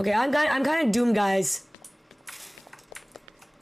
Okay, I'm kind I'm kind of doomed, guys.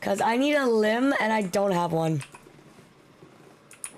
Cause I need a limb and I don't have one.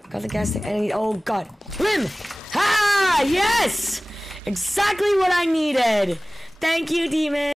Got the gas tank. I need. Oh god, limb! Ha! Yes! Exactly what I needed. Thank you, demon.